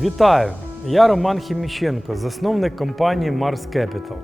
Вітаю! Я Роман Хіміщенко, засновник компанії Mars Capital.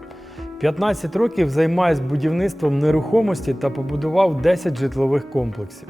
15 років займаюсь будівництвом нерухомості та побудував 10 житлових комплексів.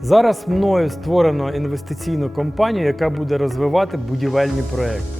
Зараз мною створено інвестиційну компанію, яка буде розвивати будівельні проекти.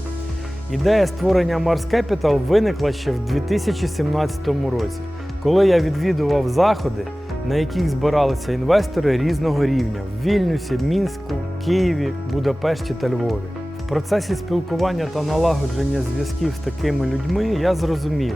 Ідея створення Mars Capital виникла ще в 2017 році, коли я відвідував заходи, на яких збиралися інвестори різного рівня в Вільнюсі, Мінську, Києві, Будапешті та Львові. Процесі спілкування та налагодження зв'язків з такими людьми я зрозумів,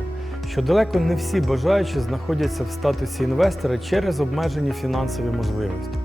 що далеко не всі бажаючі знаходяться в статусі інвестора через обмежені фінансові можливості.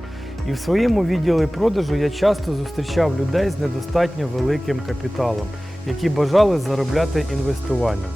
І в своєму відділі продажу я часто зустрічав людей з недостатньо великим капіталом, які бажали заробляти інвестуванням.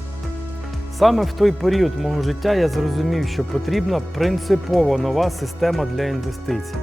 Саме в той період мого життя я зрозумів, що потрібна принципово нова система для інвестицій,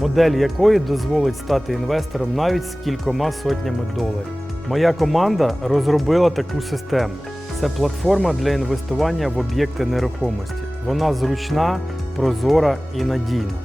модель якої дозволить стати інвестором навіть з кількома сотнями доларів. Моя команда розробила таку систему. Це платформа для інвестування в об'єкти нерухомості. Вона зручна, прозора і надійна.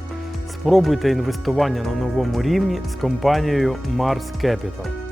Спробуйте інвестування на новому рівні з компанією Mars Capital.